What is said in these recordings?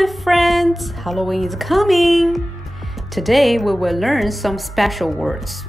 my friends! Halloween is coming! Today we will learn some special words.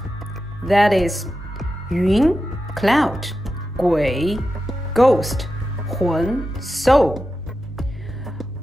That is 云 cloud, 鬼 ghost, 魂 soul.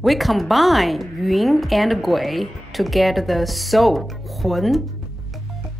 We combine 云 and 鬼 to get the soul 魂。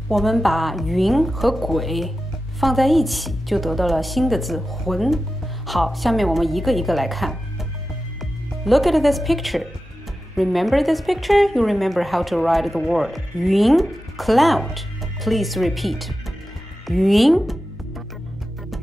我们把云和鬼放在一起，就得到了新的字魂。好，下面我们一个一个来看。 Look at this picture. Remember this picture? You remember how to write the word 云 cloud. Please repeat. 云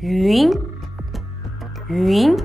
云云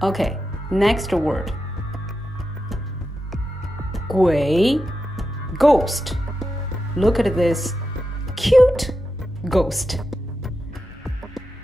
Okay, next word. 鬼 ghost. Look at this cute ghost.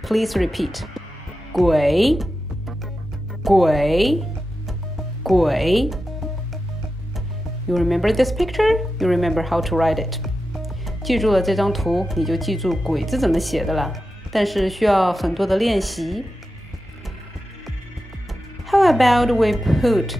Please repeat. 鬼 鬼鬼 You remember this picture? You remember how to write it. 记住了这张图，你就记住“鬼”字怎么写的了。但是需要很多的练习。How about we put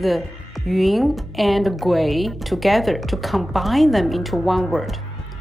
the 云 and 鬼 together to combine them into one word?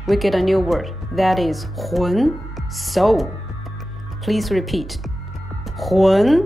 We get a new word that is 魂 soul. Please repeat. 魂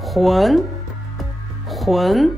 魂魂，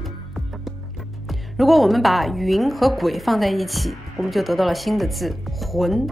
如果我们把云和鬼放在一起，我们就得到了新的字魂。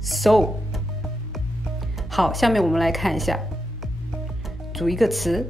So，好，下面我们来看一下，组一个词，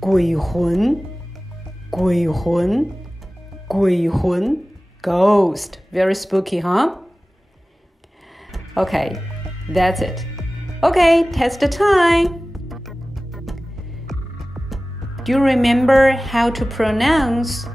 鬼魂，鬼魂，鬼魂，Ghost，very spooky，哈。Okay，that's it。Okay，test the time。Do you remember how to pronounce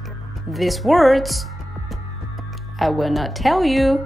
these words? I will not tell you.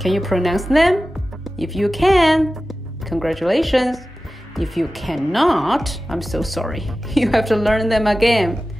Can you pronounce them? If you can, congratulations. If you cannot, I'm so sorry. You have to learn them again.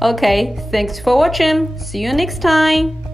Okay, thanks for watching. See you next time.